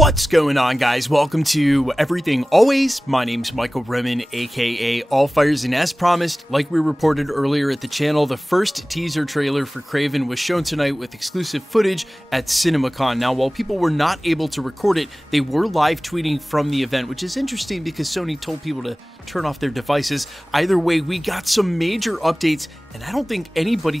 What's going on, guys? Welcome to Everything Always. My name's Michael Bremen, aka All Fires, and as promised, like we reported earlier at the channel, the first teaser trailer for Kraven was shown tonight with exclusive footage at CinemaCon. Now, while people were not able to record it, they were live tweeting from the event, which is interesting because Sony told people to turn off their devices. Either way, we got some major updates, and I don't think anybody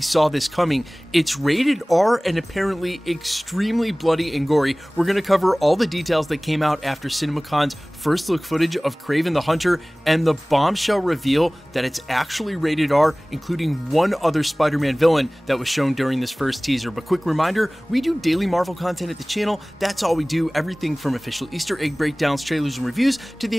saw this coming. It's rated R and apparently extremely bloody and gory. We're going to cover all the details that came out after CinemaCon's first look footage of Kraven the Hunter and the bombshell reveal that it's actually rated R, including one other Spider Man villain that was shown during this first teaser. But quick reminder we do daily Marvel content at the channel. That's all we do everything from official Easter egg breakdowns, trailers, and reviews to the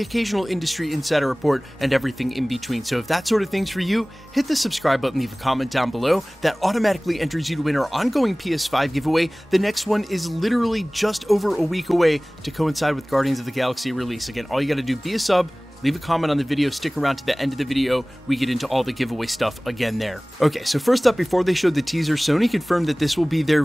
occasional industry insider report and everything in between. So if that sort of thing's for you, hit the subscribe button, leave a comment down below. That automatically enters you to win our ongoing PS5 giveaway. The next one is literally just over a week away to coincide with Guardians of the Galaxy release. Again, all you got to do, be a sub, leave a comment on the video, stick around to the end of the video, we get into all the giveaway stuff again there. Okay, so first up, before they showed the teaser, Sony confirmed that this will be their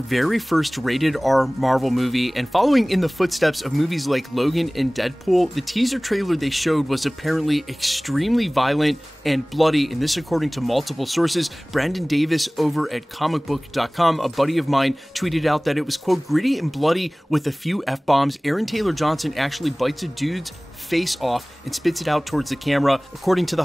very first rated R Marvel movie, and following in the footsteps of movies like Logan and Deadpool, the teaser trailer they showed was apparently extremely violent and bloody, and this according to multiple sources. Brandon Davis over at comicbook.com, a buddy of mine, tweeted out that it was, quote, gritty and bloody with a few F-bombs. Aaron Taylor Johnson actually bites a dude's face off and spits it out towards the camera. According to the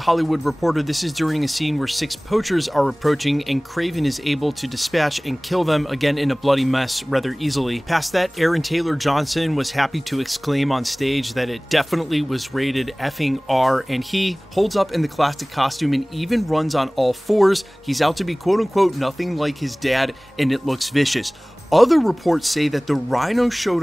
Hollywood Reporter, this is during a scene where six poachers are approaching and Kraven is able to dispatch and kill them again in a bloody mess rather easily. Past that, Aaron Taylor Johnson was happy to exclaim on stage that it definitely was rated effing R and he holds up in the classic costume and even runs on all fours. He's out to be quote unquote nothing like his dad and it looks vicious. Other reports say that the Rhino showed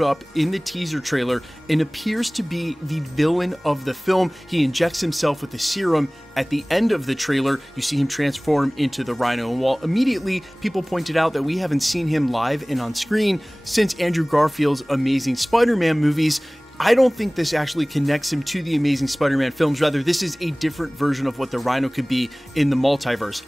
up in the teaser trailer and appears to be the villain of the film. He injects himself with a serum at the end of the trailer. You see him transform into the Rhino. And while immediately people pointed out that we haven't seen him live and on screen since Andrew Garfield's Amazing Spider Man movies, I don't think this actually connects him to the Amazing Spider Man films. Rather, this is a different version of what the Rhino could be in the multiverse.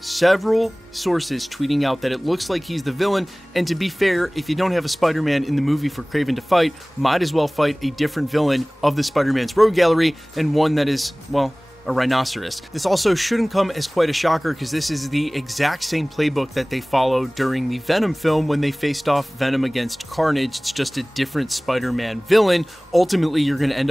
Several sources tweeting out that it looks like he's the villain, and to be fair, if you don't have a Spider Man in the movie for Kraven to fight, might as well fight a different villain of the Spider Man's Rogue Gallery, and one that is, well, a rhinoceros. This also shouldn't come as quite a shocker because this is the exact same playbook that they followed during the Venom film when they faced off Venom against Carnage. It's just a different Spider-Man villain. Ultimately, you're going to end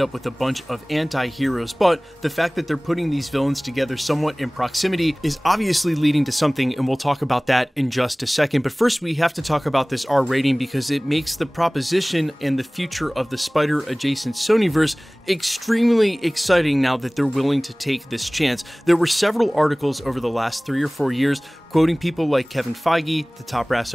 up with a bunch of anti-heroes, but the fact that they're putting these villains together somewhat in proximity is obviously leading to something, and we'll talk about that in just a second. But first, we have to talk about this R rating because it makes the proposition and the future of the Spider-adjacent Sonyverse extremely exciting now that they're willing to take this chance. There were several articles over the last three or four years quoting people like Kevin Feige, the top brass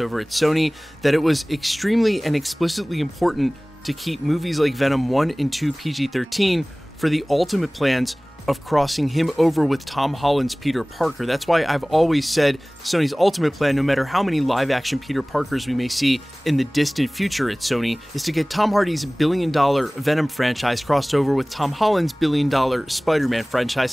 over at Sony, that it was extremely and explicitly important to keep movies like Venom 1 and 2 PG 13 for the ultimate plans of crossing him over with Tom Holland's Peter Parker. That's why I've always said Sony's ultimate plan, no matter how many live action Peter Parkers we may see in the distant future at Sony, is to get Tom Hardy's billion dollar Venom franchise crossed over with Tom Holland's billion dollar Spider Man franchise.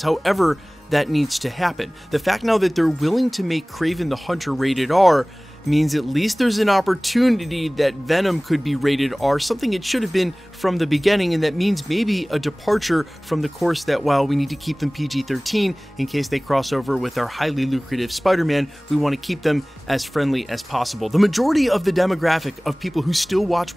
However, that needs to happen. The fact now that they're willing to make Kraven the Hunter rated R means at least there's an opportunity that Venom could be rated R, something it should have been from the beginning, and that means maybe a departure from the course that while we need to keep them PG 13 in case they cross over with our highly lucrative Spider Man, we want to keep them as friendly as possible. The majority of the demographic of people who still watch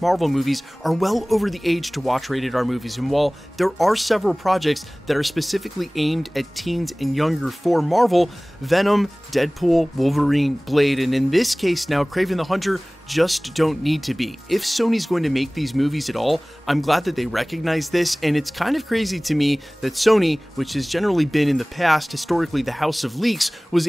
Marvel movies are well over the age to watch rated R movies, and while there are several projects that are specifically aimed at teens and younger for Marvel, Venom, Deadpool, Wolverine, Blade, and in this case now Kraven the Hunter just don't need to be. If Sony's going to make these movies at all, I'm glad that they recognize this, and it's kind of crazy to me that Sony, which has generally been in the past historically the house of leaks, was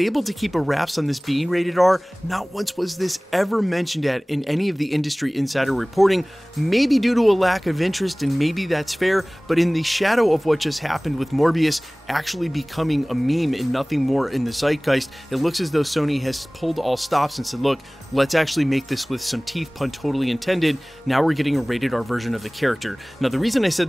able to keep a wraps on this being rated R. Not once was this ever mentioned at in any of the industry insider reporting, maybe due to a lack of interest, and maybe that's fair, but in the shadow of what just happened with Morbius actually becoming a meme and nothing more in the zeitgeist, it looks as though Sony has pulled all stops and said, look, let's actually make this with some teeth, pun totally intended, now we're getting a rated R version of the character. Now, the reason I said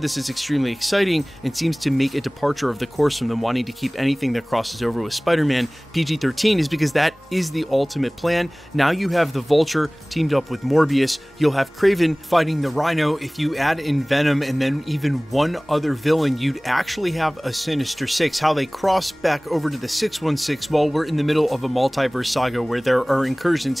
this is extremely exciting and seems to make a departure of the course from them wanting to keep anything that crosses over with Spider Man PG 13 is because that is the ultimate plan. Now you have the Vulture teamed up with Morbius, you'll have Kraven fighting the Rhino. If you add in Venom and then even one other villain, you'd actually have a Sinister Six. How they cross back over to the 616 while we're in the middle of a multiverse saga where there are incursions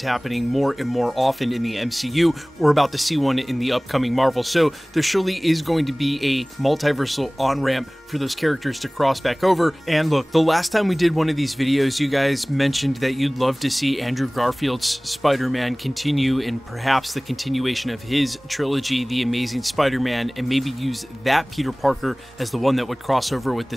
happening more and more often in the MCU. We're about to see one in the upcoming Marvel. So there surely is going to be a multiversal on ramp for those characters to cross back over. And look, the last time we did one of these videos, you guys mentioned that you'd love to see Andrew Garfield's Spider-Man continue in perhaps the continuation of his trilogy, The Amazing Spider-Man, and maybe use that Peter Parker as the one that would cross over with the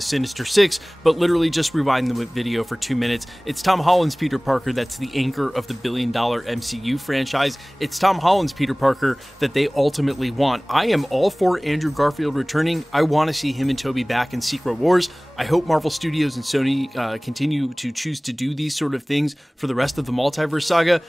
Sinister Six, but literally just rewind the video for two minutes. It's Tom Holland's Peter Parker that's the anchor of the billion dollar MCU franchise. It's Tom Holland's Peter Parker that they ultimately want. I am all for Andrew Garfield returning. I want to see him and Tobey back in Secret Wars. I hope Marvel Studios and Sony uh, continue to choose to do these sort of things for the rest of the multiverse saga.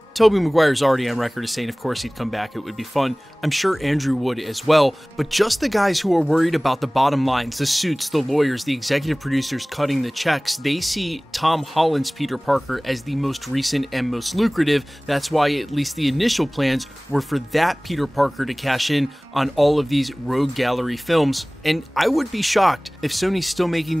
Tobey Maguire's already on record as saying, of course, he'd come back. It would be fun. I'm sure Andrew would as well. But just the guys who are worried about the bottom lines, the suits, the lawyers, the executive producers cutting the checks, they see Tom Holland's Peter Parker as the most recent and most lucrative. That's why at least the initial plans were for that Peter Parker to cash in on all of these Rogue Gallery films. And I would be shocked if Sony's still making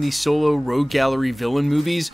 these solo Rogue Gallery villain movies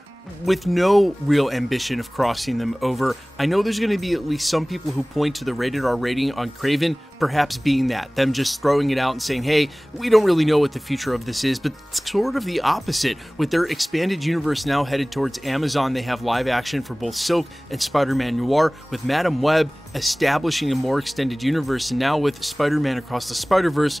with no real ambition of crossing them over. I know there's going to be at least some people who point to the rated R rating on Kraven perhaps being that, them just throwing it out and saying, hey, we don't really know what the future of this is, but sort of the opposite. With their expanded universe now headed towards Amazon, they have live action for both Silk and Spider Man Noir, with Madame Web establishing a more extended universe, and now with Spider Man Across the Spider Verse,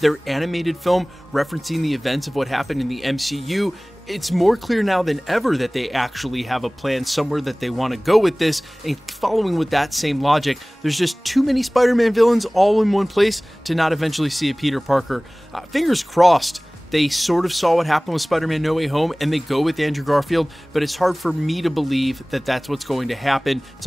their animated film referencing the events of what happened in the MCU it's more clear now than ever that they actually have a plan somewhere that they want to go with this. And following with that same logic, there's just too many Spider Man villains all in one place to not eventually see a Peter Parker. Uh, fingers crossed they sort of saw what happened with Spider-Man No Way Home and they go with Andrew Garfield, but it's hard for me to believe that that's what's going to happen. It's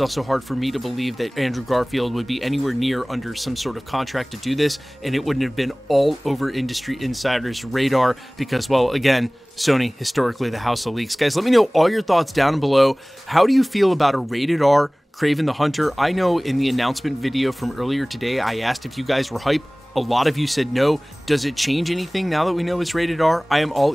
also hard for me to believe that Andrew Garfield would be anywhere near under some sort of contract to do this and it wouldn't have been all over industry insiders radar because well, again, Sony historically the house of leaks. Guys, let me know all your thoughts down below. How do you feel about a rated R Kraven the Hunter? I know in the announcement video from earlier today I asked if you guys were hype a lot of you said no. Does it change anything now that we know it's rated R? I am all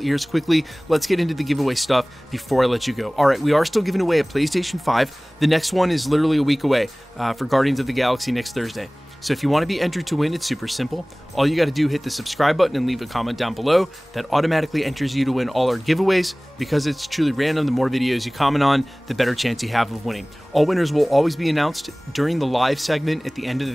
ears quickly. Let's get into the giveaway stuff before I let you go. All right, we are still giving away a PlayStation 5. The next one is literally a week away uh, for Guardians of the Galaxy next Thursday. So if you want to be entered to win, it's super simple. All you got to do hit the subscribe button and leave a comment down below. That automatically enters you to win all our giveaways. Because it's truly random, the more videos you comment on, the better chance you have of winning. All winners will always be announced during the live segment at the end of the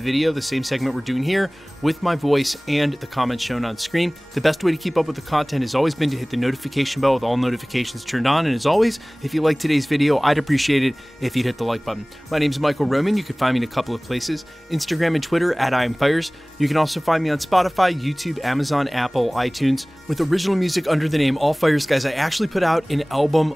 video, the same segment we're doing here, with my voice and the comments shown on screen. The best way to keep up with the content has always been to hit the notification bell with all notifications turned on. And as always, if you like today's video, I'd appreciate it if you'd hit the like button. My name is Michael Roman. You can find me in a couple of places Instagram and Twitter at IamFires. You can also find me on Spotify, YouTube, Amazon, Apple, iTunes, with original music under the name All Fires. Guys, I actually put out an album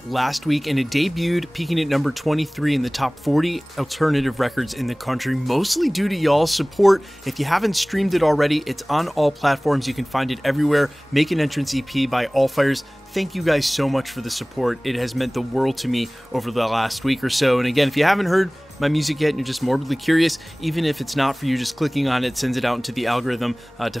last week and it debuted, peaking at number 23 in the top top 40 alternative records in the country, mostly due to y'all's support. If you haven't streamed it already, it's on all platforms. You can find it everywhere. Make an Entrance EP by All Fires. Thank you guys so much for the support. It has meant the world to me over the last week or so. And again, if you haven't heard my music yet and you're just morbidly curious, even if it's not for you, just clicking on it sends it out into the algorithm uh, to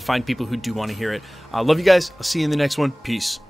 find people who do want to hear it. I uh, love you guys. I'll see you in the next one. Peace.